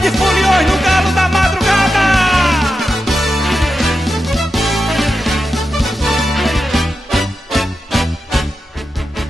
de foliões no galo da madrugada.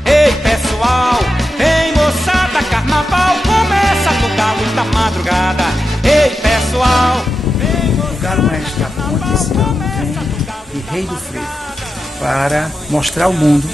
Ei pessoal, ei moçada, carnaval começa no galo da madrugada. Ei pessoal, O Galo Maestro da Ponte esse ano vem de Rei do Frevo para mostrar ao mundo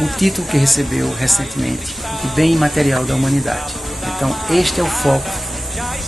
o título que recebeu recentemente, de bem imaterial da humanidade. Então, este é o foco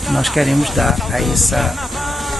que nós queremos dar a essa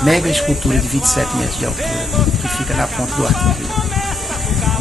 mega escultura de 27 metros de altura que fica na ponte do Arco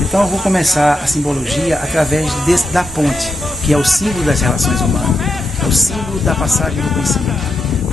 Então, eu vou começar a simbologia através desse, da ponte, que é o símbolo das relações humanas, é o símbolo da passagem do conhecimento.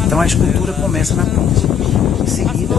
Então, a escultura começa na ponte. Em seguida,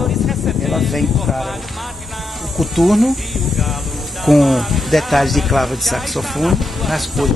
ela vem para o coturno, com detalhes de clava de saxofone nas cores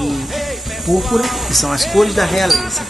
e púrpura, que são as cores da realeza.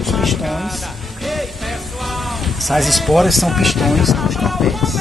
Os pistões, essas esporas são pistões dos trompetes.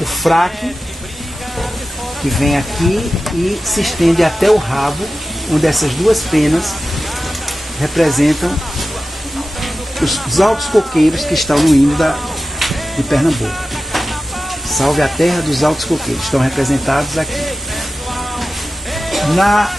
O fraque, que vem aqui e se estende até o rabo, onde essas duas penas representam os, os altos coqueiros que estão no hino da, de Pernambuco. Salve a terra dos altos coqueiros, estão representados aqui. Na,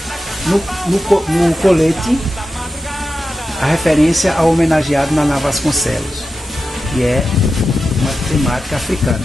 no, no, no colete, a referência ao homenageado Naná Vasconcelos, que é uma temática africana.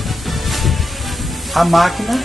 A máquina,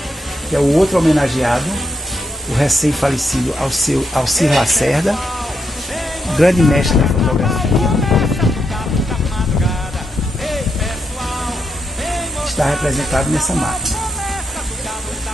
que é o outro homenageado, o recém-falecido Alcir Lacerda, grande mestre da fotografia, está representado nessa máquina.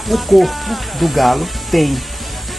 O corpo do galo tem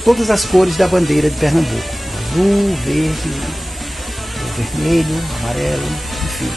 todas as cores da bandeira de Pernambuco: azul, verde, vermelho, amarelo, enfim.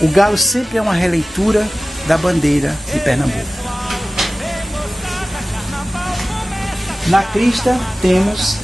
O galo sempre é uma releitura da bandeira de Pernambuco. Na crista temos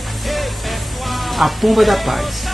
a pomba da paz.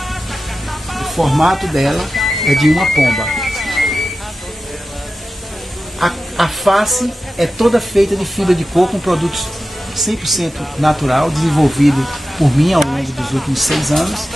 O formato dela é de uma pomba. A, a face é toda feita de fibra de coco, um produto 100% natural, desenvolvido por mim ao longo dos últimos seis anos,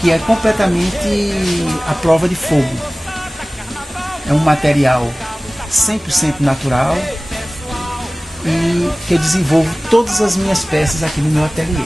que é completamente à prova de fogo. É um material 100% natural e que eu desenvolvo todas as minhas peças aqui no meu ateliê.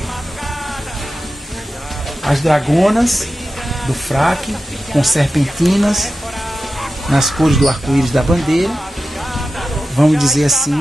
As dragonas do fraque, com serpentinas nas cores do arco-íris da bandeira, vamos dizer assim,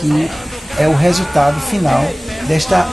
que é o resultado final desta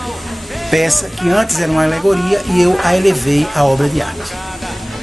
peça que antes era uma alegoria e eu a elevei à obra de arte.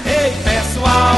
ei pessoal,